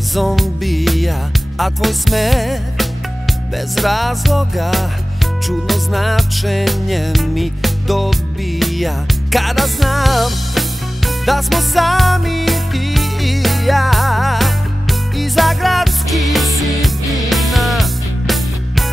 zombija A tvoj smeh bez razloga Čudno značenje mi dobija. Kada znam da smo sami ti i ja Iza gradskih sidina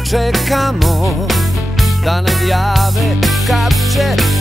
Čekamo da nam jave kad će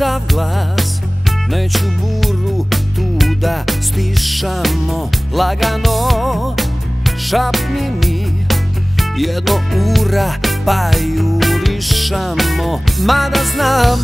sav glas. Neću buru tu da stišamo Lagano. Šapni mi jedno ura pa jurišamo Mada znam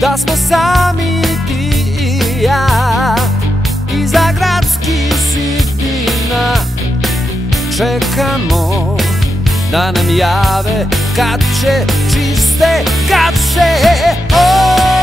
da smo sami ti i ja. Iza gradskih sidina čekamo da nam jave kad će čiste gaće oh!